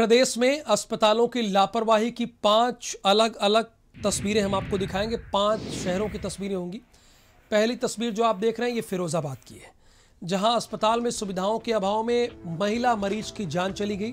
प्रदेश में अस्पतालों की लापरवाही की पाँच अलग अलग तस्वीरें हम आपको दिखाएँगे। पाँच शहरों की तस्वीरें होंगी। पहली तस्वीर जो आप देख रहे हैं, ये फिरोजाबाद की है, जहाँ अस्पताल में सुविधाओं के अभाव में महिला मरीज़ की जान चली गई।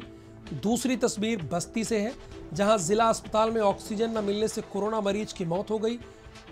दूसरी तस्वीर बस्ती से है, जहाँ जिला अस्पताल में ऑक्सीजन न मिलने से कोरोना मरीज़ की मौत हो गई।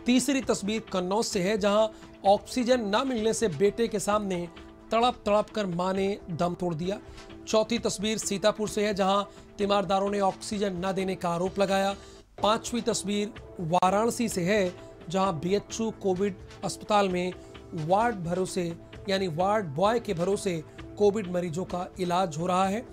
तीसरी तस्वीर कन्नौज से है, जहाँ ऑक्सीजन न मिलने से बेटे के सामने तड़प तड़प कर माँ ने दम तोड़ दिया। चौथी तस्वीर सीतापुर से है, जहाँ तीमारदारों ने ऑक्सीजन न देने का आरोप लगाया। पांचवी तस्वीर वाराणसी से है, जहाँ बीएचयू कोविड अस्पताल में वार्ड भरोसे, यानी वार्ड बॉय के भरोसे कोविड मरीजों का इलाज हो रहा है।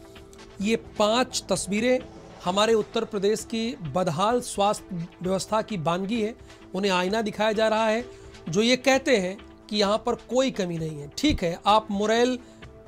ये पाँच तस्वीरें हमारे उत्तर प्रदेश की बदहाल स्वास्थ्य व्यवस्था की बानगी है। उन्हें आईना दिखाया जा रहा है। जो ये कहते हैं कि यहाँ पर कोई कमी नहीं है। ठीक है, आप मुरैल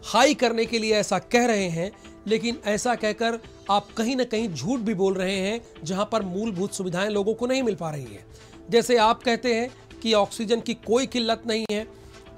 हाई करने के लिए ऐसा कह रहे हैं, लेकिन ऐसा कहकर आप कहीं ना कहीं झूठ भी बोल रहे हैं, जहाँ पर मूलभूत सुविधाएँ लोगों को नहीं मिल पा रही हैं। जैसे आप कहते हैं कि ऑक्सीजन की कोई किल्लत नहीं है,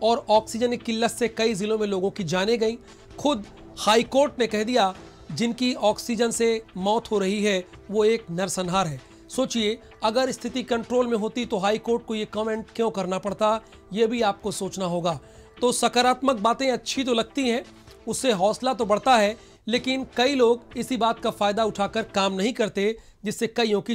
और ऑक्सीजन की किल्लत से कई जिलों में लोगों की जाने गई। खुद हाईकोर्ट ने कह दिया, जिनकी ऑक्सीजन से मौत हो रही है, वो एक नरसंहार है। सोचिए, अगर स्थिति कंट्रोल में होती तो हाई कोर्ट को ये कमेंट क्यों करना पड़ता? ये भी आपको सोचना होगा। तो सकारात्मक बातें अच्छी तो लगती हैं, उससे हौसला तो बढ़ता है, लेकिन कई लोग इसी बात का फ़ायदा उठाकर काम नहीं करते, जिससे कईयों की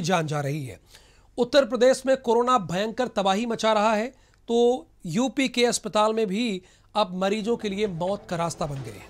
जान जा रही है। उत्तर प्रदेश में कोरोना भयंकर तबाही मचा रहा है तो यूपी के अस्पताल में भी अब मरीजों के लिए मौत का रास्ता बन गए हैं।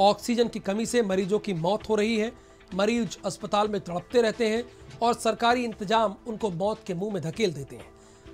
ऑक्सीजन की कमी से मरीजों की मौत हो रही है मरीज़ अस्पताल में तड़पते रहते हैं और सरकारी इंतज़ाम उनको मौत के मुँह में धकेल देते हैं।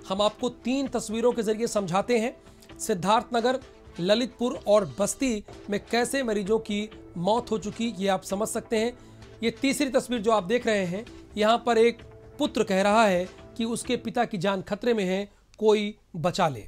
हम आपको तीन तस्वीरों के ज़रिए समझाते हैं, सिद्धार्थनगर, ललितपुर और बस्ती में कैसे मरीजों की मौत हो चुकी, ये आप समझ सकते हैं। ये तीसरी तस्वीर जो आप देख रहे हैं, यहाँ पर एक पुत्र कह रहा है कि उसके पिता की जान खतरे में है, कोई बचा ले।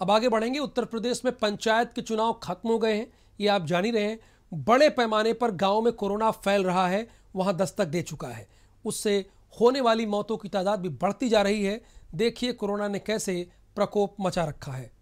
अब आगे बढ़ेंगे, उत्तर प्रदेश में पंचायत के चुनाव खत्म हो गए हैं, ये आप जान ही रहे हैं। बड़े पैमाने पर गाँव में कोरोना फैल रहा है, वहाँ दस्तक दे चुका है। उससे होने वाली मौतों की तादाद भी बढ़ती जा रही है। देखिए कोरोना ने कैसे प्रकोप मचा रखा है।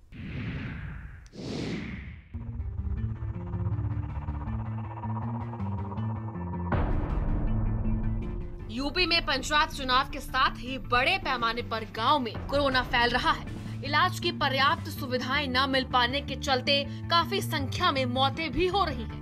यूपी में पंचायत चुनाव के साथ ही बड़े पैमाने पर गाँव में कोरोना फैल रहा है। इलाज की पर्याप्त सुविधाएँ न मिल पाने के चलते काफ़ी संख्या में मौतें भी हो रही हैं।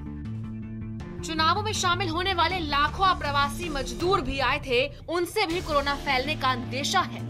चुनावों में शामिल होने वाले लाखों अप्रवासी मजदूर भी आए थे। उनसे भी कोरोना फैलने का अंदेशा है।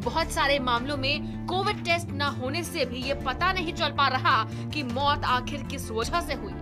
बहुत सारे मामलों में कोविड टेस्ट न होने से भी ये पता नहीं चल पा रहा कि मौत आखिर किस वजह से हुई।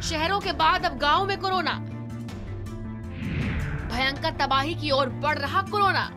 शहरों के बाद अब गाँव में कोरोना। भयंकर तबाही की ओर बढ़ रहा कोरोना।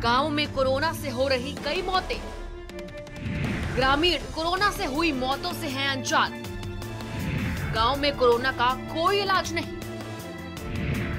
गाँव में कोरोना से हो रही कई मौतें। ग्रामीण कोरोना से हुई मौतों से हैं अनजान। गाँव में कोरोना का कोई इलाज नहीं।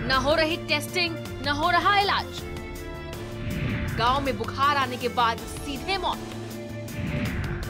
न हो रही टेस्टिंग न हो रहा इलाज। गाँव में बुखार आने के बाद सीधे मौत।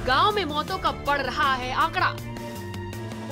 गाँव में मौतों का बढ़ रहा है आंकड़ा।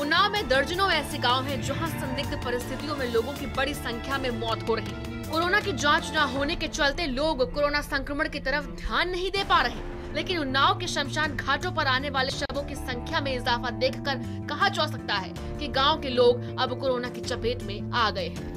उन्नाव में दर्जनों ऐसे गाँव हैं जहाँ संदिग्ध परिस्थितियों में लोगों की बड़ी संख्या में मौत हो रही कोरोना की जाँच न होने के चलते लोग कोरोना संक्रमण की तरफ़ ध्यान नहीं दे पा रहे लेकिन उन्नाव के शमशान घाटों पर आने वाले शवों की संख्या में इजाफा देखकर कहा जा सकता है कि गाँव के लोग अब कोरोना की चपेट में आ गए हैं।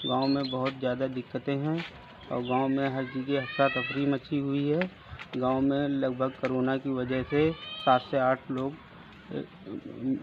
गाँव में बहुत ज़्यादा दिक्कतें हैं और गाँव में हर जगह अफरा तफरी मची हुई है। गाँव में लगभग कोरोना की वजह से सात से आठ लोग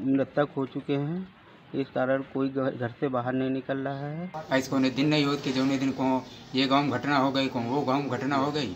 मृतक हो चुके हैं। इस कारण कोई घर से बाहर नहीं निकल रहा है। ऐसे कोने दिन नहीं होती जो दिन को ये गाँव घटना हो गई को वो गाँव घटना हो गई।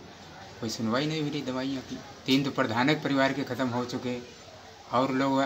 कोई सुनवाई नहीं हुई दवाइयाँ की। तीन तो प्रधानक परिवार के ख़त्म हो चुके और लोग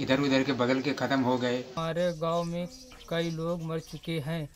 इधर उधर के बगल के ख़त्म हो गए। हमारे गाँव में कई लोग मर चुके हैं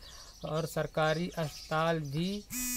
और सरकारी अस्पताल भी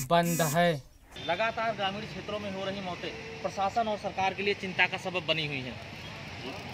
बंद है। लगातार ग्रामीण क्षेत्रों में हो रही मौतें प्रशासन और सरकार के लिए चिंता का सबब बनी हुई हैं।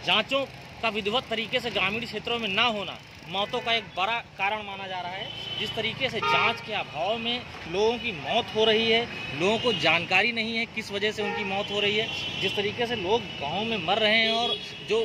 जांचों का विधिवत तरीके से ग्रामीण क्षेत्रों में ना होना मौतों का एक बड़ा कारण माना जा रहा है। जिस तरीके से जाँच के अभाव में लोगों की मौत हो रही है, लोगों को जानकारी नहीं है किस वजह से उनकी मौत हो रही है, जिस तरीके से लोग गाँव में मर रहे हैं और जो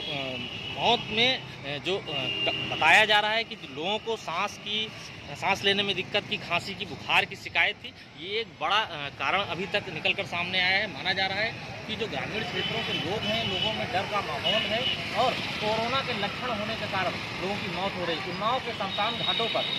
मौत में जो बताया जा रहा है कि लोगों को सांस की सांस लेने में दिक्कत की, खांसी की, बुखार की शिकायत थी। ये एक बड़ा कारण अभी तक निकल कर सामने आया है। माना जा रहा है कि जो ग्रामीण क्षेत्रों के लोग हैं, लोगों में डर का माहौल है और कोरोना के लक्षण होने के कारण लोगों की मौत हो रही है। उन्नाव के शमशान घाटों पर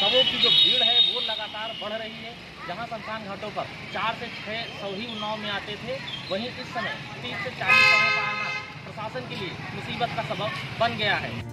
शवों की जो भीड़ है, वो लगातार बढ़ रही है। जहाँ शमशान घाटों पर चार से छः सौ ही उन्नाव में आते थे, वहीं इस समय तीस से चालीस शवों का आना प्रशासन के लिए मुसीबत का सबब बन गया है।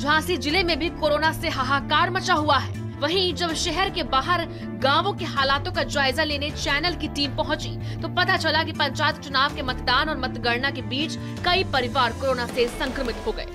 झांसी ज़िले में भी कोरोना से हाहाकार मचा हुआ है। वहीं जब शहर के बाहर गाँवों के हालातों का जायजा लेने चैनल की टीम पहुँची तो पता चला कि पंचायत चुनाव के मतदान और मतगणना के बीच कई परिवार कोरोना से संक्रमित हो गए।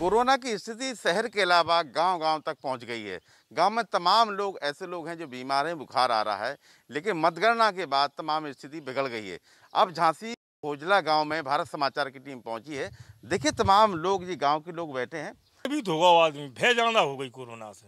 कोरोना की स्थिति शहर के अलावा गांव-गांव तक पहुँच गई है। गाँव में तमाम लोग ऐसे लोग हैं जो बीमार हैं, बुखार आ रहा है, लेकिन मतगणना के बाद तमाम स्थिति बिगड़ गई है। अब झांसी भोजला गाँव में भारत समाचार की टीम पहुँची है। देखिए तमाम लोग ये गाँव के लोग बैठे हैं। भी होगा वो आदमी भेजाना हो गई कोरोना से।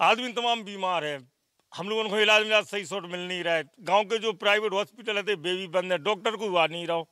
आदमी तमाम बीमार है। हम लोगों को इलाज मिला सही शॉट मिल नहीं रहा है। गाँव के जो प्राइवेट हॉस्पिटल है बेबी बंद है डॉक्टर को आ नहीं रहा।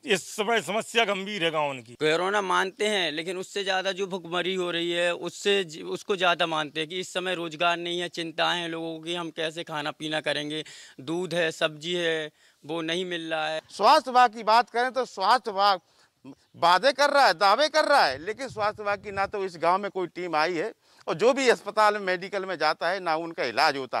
इस समय समस्या गंभीर है गाँव की। कोरोना मानते हैं लेकिन उससे ज़्यादा जो भुखमरी हो रही है उससे उसको ज़्यादा मानते हैं कि इस समय रोज़गार नहीं है चिंताएँ हैं लोगों की हम कैसे खाना पीना करेंगे। दूध है सब्ज़ी है वो नहीं मिल रहा है। स्वास्थ्य विभाग की बात करें तो स्वास्थ्य विभाग वादे कर रहा है, दावे कर रहा है, लेकिन स्वास्थ्य विभाग की ना तो इस गाँव में कोई टीम आई है और जो भी अस्पताल में, मेडिकल में जाता है, ना उनका इलाज होता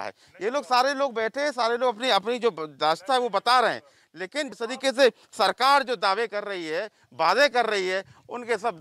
है। ये लोग सारे लोग बैठे हैं, सारे लोग अपनी अपनी जो रास्ता है वो बता रहे हैं, लेकिन इस तरीके से सरकार जो दावे कर रही है, वादे कर रही है, उनके सब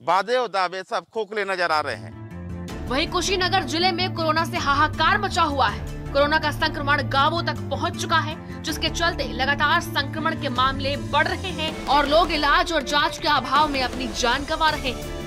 वादे और दावे सब खोखले नज़र आ रहे हैं। वहीं कुशीनगर ज़िले में कोरोना से हाहाकार मचा हुआ है। कोरोना का संक्रमण गाँवों तक पहुँच चुका है, जिसके चलते लगातार संक्रमण के मामले बढ़ रहे हैं और लोग इलाज और जाँच के अभाव में अपनी जान गंवा रहे हैं।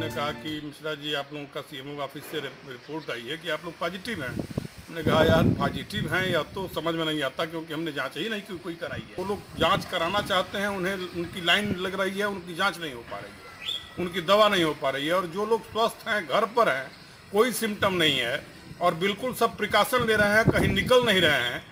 ने कहा कि मिश्रा जी, आप लोगों का सीएमओ ऑफ़िस से रिपोर्ट आई है कि आप लोग पॉजिटिव हैं। हमने कहा, यार, पॉजिटिव हैं या तो समझ में नहीं आता क्योंकि हमने जाँच ही नहीं कोई कराई है। वो लोग जाँच कराना चाहते हैं, उन्हें, उनकी लाइन लग रही है, उनकी जाँच नहीं हो पा रही है। उनकी दवा नहीं हो पा रही है और जो लोग स्वस्थ हैं, घर पर हैं, कोई सिम्टम नहीं है। और बिल्कुल सब प्रिकॉशन ले रहे हैं, कहीं निकल नहीं रहे हैं।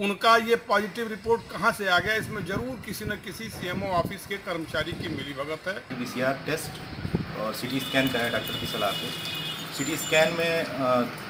उनका ये पॉजिटिव रिपोर्ट कहाँ से आ गया? इसमें ज़रूर किसी न किसी सीएमओ ऑफ़िस के कर्मचारी की मिली भगत है। पीसीआर टेस्ट और सीटी स्कैन का है डॉक्टर की सलाह से सीटी स्कैन में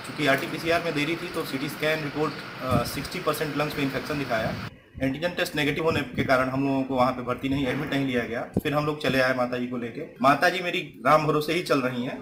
चूँकि आर में देरी थी तो CT scan report sixty percent lungs में इन्फेक्शन दिखाया। एंटीजन टेस्ट नेगेटिव होने के कारण हम लोगों को वहाँ पे भर्ती नहीं एडमिट नहीं लिया गया। फिर हम लोग चले आए माता जी को लेके। माता जी मेरी राम भरोसे ही चल रही हैं।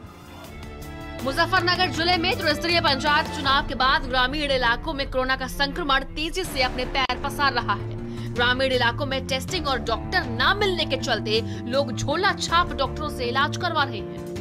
मुजफ्फरनगर ज़िले में त्रिस्तरीय पंचायत चुनाव के बाद ग्रामीण इलाकों में कोरोना का संक्रमण तेज़ी से अपने पैर पसार रहा है। ग्रामीण इलाकों में टेस्टिंग और डॉक्टर न मिलने के चलते लोग झोला छाप डॉक्टरों से इलाज करवा रहे हैं।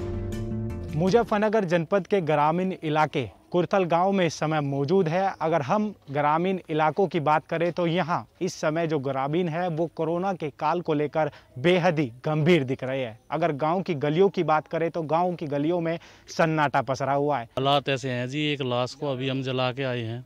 मुजफ्फरनगर जनपद के ग्रामीण इलाके कुरथल गाँव में इस समय मौजूद है। अगर हम ग्रामीण इलाकों की बात करें तो यहाँ इस समय जो ग्रामीण है वो कोरोना के काल को लेकर बेहद ही गंभीर दिख रहे हैं। अगर गाँव की गलियों की बात करें तो गाँव की गलियों में सन्नाटा पसरा हुआ है। हालात ऐसे हैं जी एक लाश को अभी हम जला के आए हैं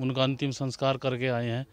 उनका अंतिम संस्कार करके आए हैं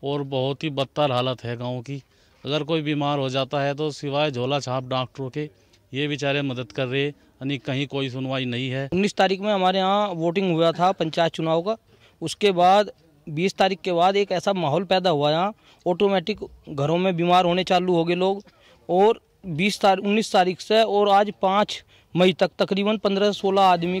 और बहुत ही बदतर हालत है गाँव की। अगर कोई बीमार हो जाता है तो सिवाय झोला छाप डॉक्टरों के ये बेचारे मदद कर रहे यानी कहीं कोई सुनवाई नहीं है। उन्नीस तारीख में हमारे यहाँ वोटिंग हुआ था पंचायत चुनाव का। उसके बाद बीस तारीख के बाद एक ऐसा माहौल पैदा हुआ यहाँ। ऑटोमेटिक घरों में बीमार होने चालू हो गए लोग। और बीस तारीख उन्नीस तारीख से और आज पाँच मई तक तकरीबन पंद्रह से सोलह आदमी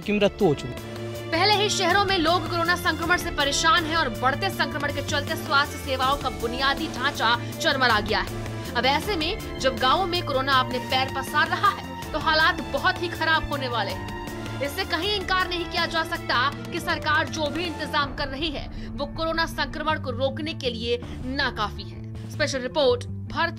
की मृत्यु हो चुकी। पहले ही शहरों में लोग कोरोना संक्रमण से परेशान हैं और बढ़ते संक्रमण के चलते स्वास्थ्य सेवाओं का बुनियादी ढांचा चरमरा गया है। अब ऐसे में जब गाँव में कोरोना अपने पैर पसार रहा है तो हालात बहुत ही खराब होने वाले हैं। इससे कहीं इनकार नहीं किया जा सकता कि सरकार जो भी इंतज़ाम कर रही है, वो कोरोना संक्रमण को रोकने के लिए नाकाफी है। स्पेशल रिपोर्ट, भारत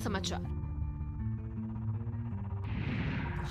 समाचार।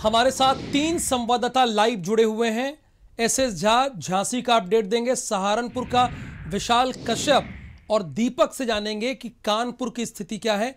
हमारे साथ तीन संवाददाता लाइव जुड़े हुए हैं। एस एस झा झांसी का अपडेट देंगे। सहारनपुर का विशाल कश्यप और दीपक से जानेंगे कि कानपुर की स्थिति क्या है।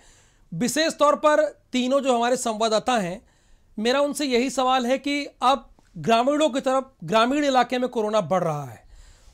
विशेष तौर पर तीनों जो हमारे संवाददाता हैं मेरा उनसे यही सवाल है कि अब ग्रामीणों की तरफ़, ग्रामीण इलाके में कोरोना बढ़ रहा है,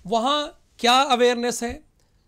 वहाँ क्या अवेयरनेस है?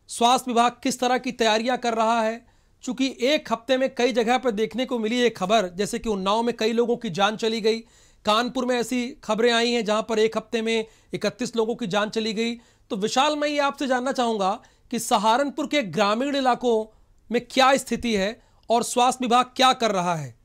स्वास्थ्य विभाग किस तरह की तैयारियाँ कर रहा है? चूँकि एक हफ़्ते में कई जगह पर देखने को मिली एक खबर, जैसे कि उन्नाव में कई लोगों की जान चली गई। कानपुर में ऐसी खबरें आई हैं जहाँ पर एक हफ़्ते में इकतीस लोगों की जान चली गई। तो विशाल, मैं ये आपसे जानना चाहूँगा कि सहारनपुर के ग्रामीण इलाकों में क्या स्थिति है और स्वास्थ्य विभाग क्या कर रहा है?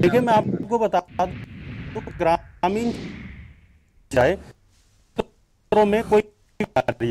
देखिए, मैं आपको बता तो ग्रामीण जाए तो में कोई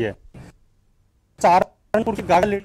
है। सहारनपुर की गाड़ी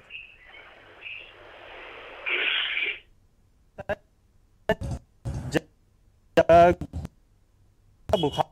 बुखार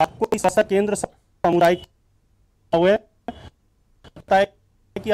आपको इस ऐसा केंद्र सामुदायिक हुए कि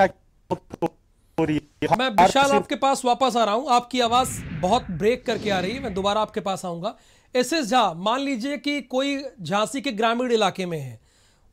हो रही है मैं विशाल आपके पास वापस आ रहा हूँ। आपकी आवाज़ बहुत ब्रेक करके आ रही है। मैं दोबारा आपके पास आऊँगा। एस एस झा मान लीजिए कि कोई झांसी के ग्रामीण इलाके में है।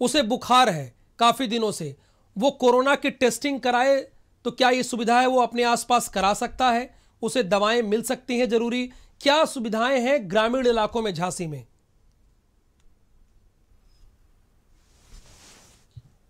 उसे बुखार है काफ़ी दिनों से। वो कोरोना की टेस्टिंग कराए तो क्या ये सुविधा है वो अपने आसपास करा सकता है? उसे दवाएँ मिल सकती हैं ज़रूरी। क्या सुविधाएँ हैं ग्रामीण इलाकों में झांसी में?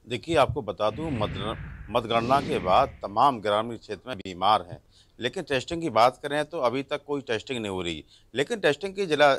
देखिए आपको बता दूँ मतगणना के बाद तमाम ग्रामीण क्षेत्र में बीमार हैं। लेकिन टेस्टिंग की बात करें तो अभी तक कोई टेस्टिंग नहीं हो रही। लेकिन टेस्टिंग की जिला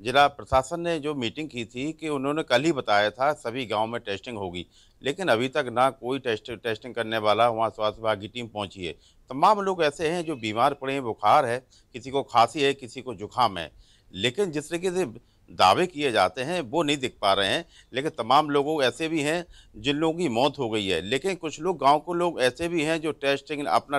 जिला प्रशासन ने जो मीटिंग की थी कि उन्होंने कल ही बताया था, सभी गाँव में टेस्टिंग होगी। लेकिन अभी तक ना कोई टेस्ट टेस्टिंग करने वाला वहाँ स्वास्थ्य विभाग की टीम पहुँची है। तमाम लोग ऐसे हैं जो बीमार पड़े हैं, बुखार है, किसी को खांसी है, किसी को जुकाम है। लेकिन जिस तरीके से दावे किए जाते हैं, वो नहीं दिख पा रहे हैं। लेकिन तमाम लोगों ऐसे भी हैं, जिन लोगों की मौत हो गई है। लेकिन कुछ लोग, गाँव को लोग ऐसे भी हैं, जो टेस्टिंग, अपना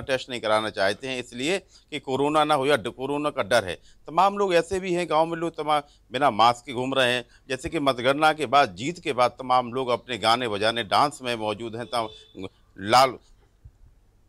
टेस्ट नहीं कराना चाहते हैं, इसलिए कि कोरोना ना हो या कोरोना का डर है। तमाम लोग ऐसे भी हैं, गाँव में लोग तमाम बिना मास्क के घूम रहे हैं। जैसे कि मतगणना के बाद, जीत के बाद तमाम लोग अपने गाने बजाने, डांस में मौजूद हैं तमाम लाल,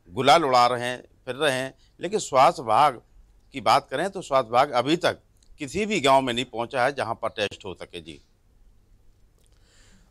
गुलाल उड़ा रहे हैं, फिर रहे हैं। लेकिन स्वास्थ्य विभाग की बात करें तो स्वास्थ्य विभाग अभी तक किसी भी गाँव में नहीं पहुँचा है जहाँ पर टेस्ट हो सके जी।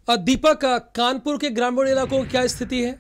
दीपक कानपुर के ग्रामीण इलाकों की क्या स्थिति है?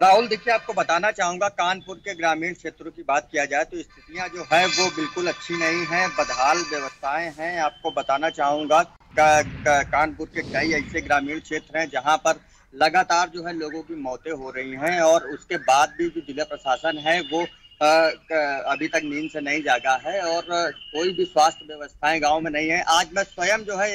राहुल देखिए आपको बताना चाहूँगा कानपुर के ग्रामीण क्षेत्रों की बात किया जाए तो स्थितियाँ जो है वो बिल्कुल अच्छी नहीं है बदहाल व्यवस्थाएँ हैं। आपको बताना चाहूँगा का, का, कानपुर के कई ऐसे ग्रामीण क्षेत्र हैं जहाँ पर लगातार जो है लोगों की मौतें हो रही हैं और उसके बाद भी जो जिला प्रशासन है वो अभी तक नींद से नहीं जागा है और कोई भी स्वास्थ्य व्यवस्थाएँ गाँव में नहीं है। आज मैं स्वयं जो है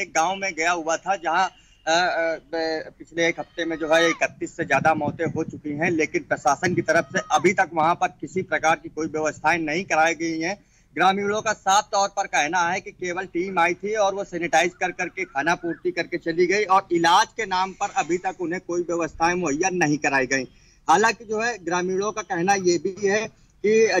एक गाँव में गया हुआ था जहाँ पिछले एक हफ़्ते में जो है इकतीस से ज़्यादा मौतें हो चुकी हैं, लेकिन प्रशासन की तरफ़ से अभी तक वहाँ पर किसी प्रकार की कोई व्यवस्थाएँ नहीं कराई गई हैं। ग्रामीणों का साफ़ तौर पर कहना है कि केवल टीम आई थी और वो सैनिटाइज कर करके, खाना पूर्ति करके चली गई और इलाज के नाम पर अभी तक उन्हें कोई व्यवस्थाएँ मुहैया नहीं कराई गई। हालाँकि जो है ग्रामीणों का कहना ये भी है कि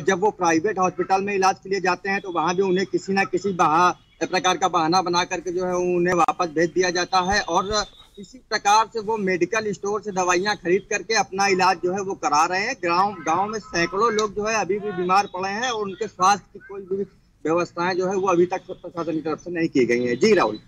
जब वो प्राइवेट हॉस्पिटल में इलाज के लिए जाते हैं तो वहाँ भी उन्हें किसी ना किसी बहा, प्रकार का बहाना बना करके जो है उन्हें वापस भेज दिया जाता है और इसी प्रकार से वो मेडिकल स्टोर से दवाइयाँ खरीद करके अपना इलाज जो है वो करा रहे हैं। गाँव गाँव में सैकड़ों लोग जो है अभी भी बीमार पड़े हैं और उनके स्वास्थ्य की कोई भी व्यवस्थाएँ जो है वो अभी तक प्रशासन की तरफ़ से नहीं की गई है। जी, राहुल।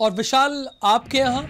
और विशाल, आपके यहाँ?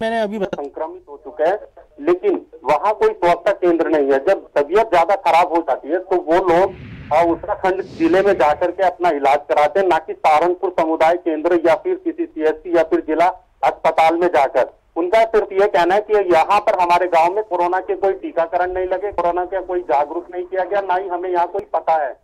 मैंने अभी संक्रमित हो चुके हैं, लेकिन वहाँ कोई स्वास्थ्य केंद्र नहीं है। जब तबीयत ज़्यादा खराब हो जाती है तो वो लोग उत्तराखंड ज़िले में जाकर के अपना इलाज कराते हैं, ना कि सहारनपुर समुदाय केंद्र या फिर किसी सीएससी या फिर जिला अस्पताल में जाकर। उनका सिर्फ़ ये कहना है कि यहाँ पर हमारे गाँव में कोरोना के कोई टीकाकरण नहीं लगे, कोरोना का कोई जागरूक नहीं किया गया, ना ही हमें यहाँ कोई पता है।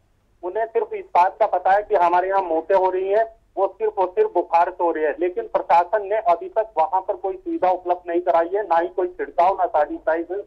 उन्हें सिर्फ़ इस बात का पता है कि हमारे यहाँ मौतें हो रही है वो सिर्फ़ और सिर्फ़ बुखार से हो रही है। लेकिन प्रशासन ने अभी तक वहाँ पर कोई सुविधा उपलब्ध नहीं कराई है, ना ही कोई छिड़काव, ना सैनिटाइजर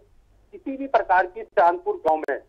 किसी भी प्रकार की चांदपुर गाँव में,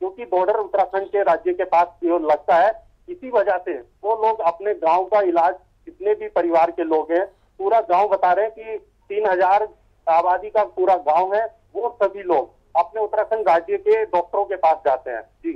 क्योंकि बॉर्डर उत्तराखंड के राज्य के पास लगता है, इसी वजह से वो लोग अपने गाँव का इलाज, जितने भी परिवार के लोग हैं, पूरा गाँव बता रहे हैं कि तीन हज़ार आबादी का पूरा गाँव है, वो सभी लोग अपने उत्तराखंड राज्य के डॉक्टरों के पास जाते हैं। जी।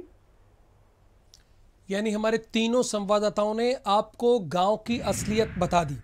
यानी हमारे तीनों संवाददाताओं ने आपको गाँव की असलियत बता दी।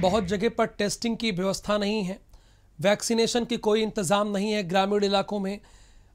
बहुत जगह पर टेस्टिंग की व्यवस्था नहीं है। वैक्सीनेशन की कोई इंतज़ाम नहीं है ग्रामीण इलाकों में।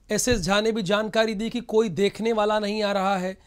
एस एस झा ने भी जानकारी दी कि कोई देखने वाला नहीं आ रहा है।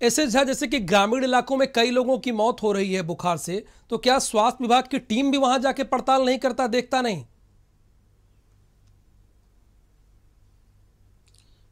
एस एस झा, जैसे कि ग्रामीण इलाकों में कई लोगों की मौत हो रही है बुखार से तो क्या स्वास्थ्य विभाग की टीम भी वहाँ जाके पड़ताल नहीं करता, देखता नहीं?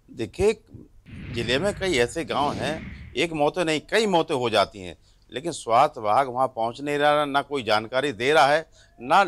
देखिए, ज़िले में कई ऐसे गाँव हैं एक मौतें नहीं, कई मौतें हो जाती हैं। लेकिन स्वास्थ्य विभाग वहाँ पहुँच नहीं रहा, ना कोई जानकारी दे रहा है, ना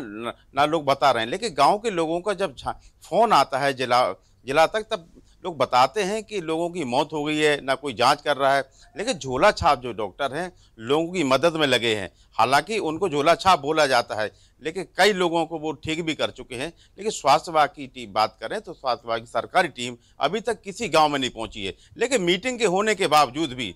ना लोग बता रहे हैं। लेकिन गाँव के लोगों का जब फ़ोन आता है जिला जिला तक, तब लोग बताते हैं कि लोगों की मौत हो गई है, ना कोई जाँच कर रहा है। लेकिन झोला छाप जो डॉक्टर हैं, लोगों की मदद में लगे हैं। हालाँकि उनको झोला छाप बोला जाता है, लेकिन कई लोगों को वो ठीक भी कर चुके हैं। लेकिन स्वास्थ्य विभाग की टीम बात करें तो स्वास्थ्य विभाग की सरकारी टीम अभी तक किसी गाँव में नहीं पहुँची है। लेकिन मीटिंग के होने के बावजूद भी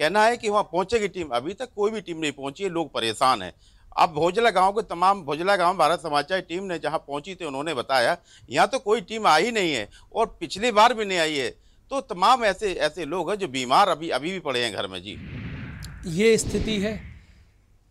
कहना है कि वहाँ पहुंचेगी टीम, अभी तक कोई भी टीम नहीं पहुँची है, लोग परेशान हैं। अब भोजला गाँव के तमाम भोजला गाँव भारत समाचार टीम ने जहाँ पहुँची थी, उन्होंने बताया, यहाँ तो कोई टीम आई नहीं है और पिछली बार भी नहीं आई है। तो तमाम ऐसे ऐसे लोग हैं जो बीमार अभी अभी भी पड़े हैं घर में, जी। ये स्थिति है।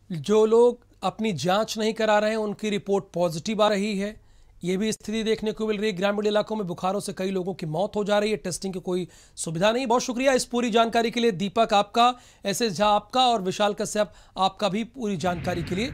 जो लोग अपनी जाँच नहीं करा रहे हैं, उनकी रिपोर्ट पॉजिटिव आ रही है। ये भी स्थिति देखने को मिल रही है। ग्रामीण इलाकों में बुखारों से कई लोगों की मौत हो जा रही है। टेस्टिंग की कोई सुविधा नहीं। बहुत शुक्रिया इस पूरी जानकारी के लिए। दीपक आपका एस एस झा आपका और विशाल कश्यप आपका भी पूरी जानकारी के लिए।